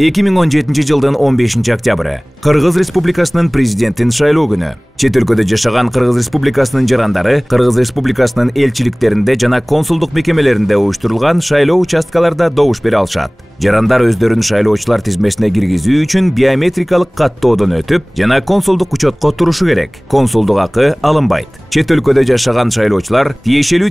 2017 жылдын 15 октябры Кыргыз Республикасынын президентин шайлоо күнү. Чет өлкөдө жашаган Кыргыз Республикасынын жарандары Кыргыз Республикасынын элчиликтеринде жана консулдук мекемелеринде уюштурулган шайлоо участкаларда добуш бере алышат. Жарандар өздөрүн шайлоочулар тизмесине киргизүү үчүн биометрикалык каттоодон өтүп жана консулдук учетко турушу керек. Консулдук акы алынбайт. Чет өлкөдө жашаган шайлоочулар тиешелүү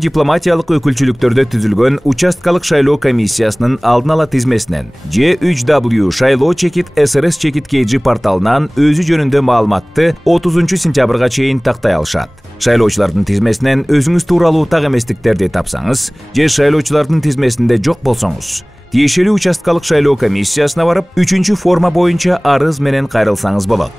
дипломатиялык өкүлчүлүктөрдө түзүлгөн участкалык шайлоо комиссиясынын алдын ала тизмесинен J3W шайлоо чекит SRS чекит KG порталынан өзү жөнүндө маалыматты 30 сентябрга чейин тактай алышат. Шайлоочулардын тизмесинен өзүңүз тууралуу так эместиктерди тапсаңыз же шайлоочулардын тизмесинде жок болсоңуз тиешелүү участкалык шайлоо комиссиясына барып үчүнчү форма боюнча арыз менен кайрылсаңыз болот.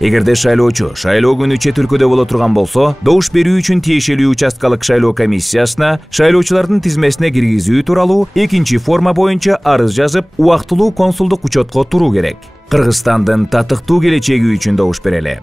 Эгерде шайлоочу шайлоо күнү чет өлкөдө боло турган болсо добуш берүү үчүн тиешелүү участкалык шайлоо комиссиясына шайлоочулардын тизмесине киргизүү тууралуу экинчи форма боюнча арыз жазып убактылуу консулдук учетко туруу керек. Кыргызстандын татыктуу келечеги үчүн добуш берели